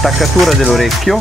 attaccatura dell'orecchio.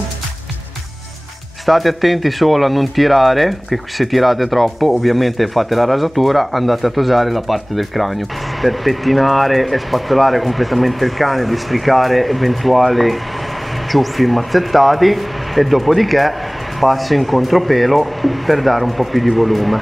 State attenti solo a non tirare che se tirate troppo ovviamente fate la rasatura andate a tosare la parte del cranio. Per pettinare e spazzolare completamente il cane districare eventuali ciuffi mazzettati e dopodiché passo in contropelo per dare un po' più di volume.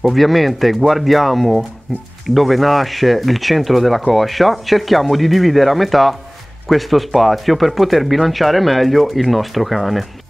Ovviamente guardiamo dove nasce il centro della coscia cerchiamo di dividere a metà questo spazio per poter bilanciare meglio il nostro cane.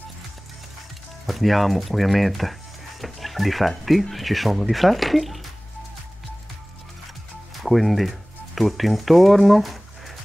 Guardiamo ovviamente difetti se ci sono difetti. Quindi tutto intorno.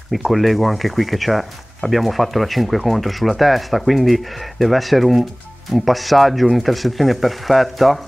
Mi collego anche qui che c'è abbiamo fatto la 5 contro sulla testa quindi deve essere un, un passaggio un'intersezione perfetta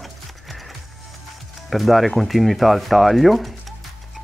per dare continuità al taglio.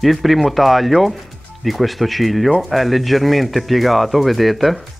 Il primo taglio di questo ciglio. È leggermente piegato vedete?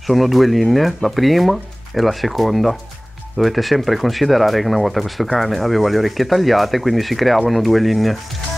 Sono due linee la prima e la seconda. Dovete sempre considerare che una volta questo cane aveva le orecchie tagliate quindi si creavano due linee